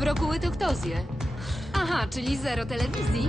brokuły to kto zje? Aha, czyli zero telewizji.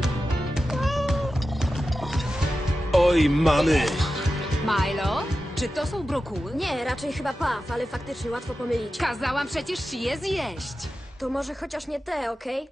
Oj, mamy! Milo, czy to są brokuły? Nie, raczej chyba paw, ale faktycznie łatwo pomylić. Kazałam przecież ci je zjeść. To może chociaż nie te, okej?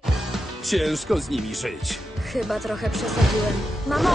Ciężko z nimi żyć. Chyba trochę przesadziłem. Mamo!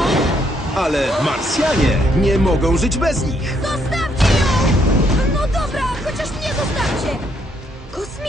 Ale Marsjanie nie mogą żyć bez nich. Zostawcie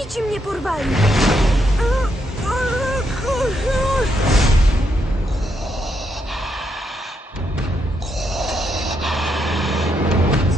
Kosmici mnie porwali!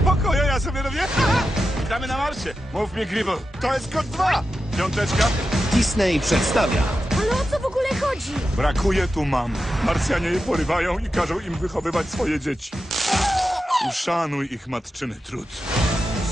Spokojnie, ja sobie robię. Witamy na Marsie. Mów mi, Gribble. To jest kod 2. Piąteczka. Disney przedstawia Ale o co w ogóle chodzi? Brakuje tu mam. Marsjanie je porywają i każą im wychowywać swoje dzieci. Uszanuj ich matczyny trud.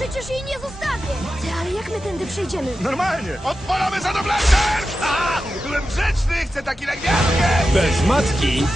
Przecież jej nie zostawię! Jak my tędy przejdziemy? Normalnie. Odpalamy za doblaster! A, byłem grzeczny, chcę taki na gwiazdkę. bez matki.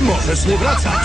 Możesz nie wracać.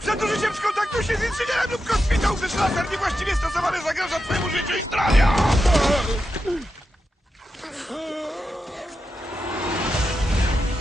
Przed użyciem w kontaktu się z inżynierem lub kosmitą, gdyż laser niewłaściwie stosowany zagraża twojemu życiu i zdrowiu.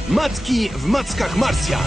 Matki w mackach Marsjan.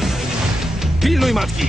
Pilnuj matki.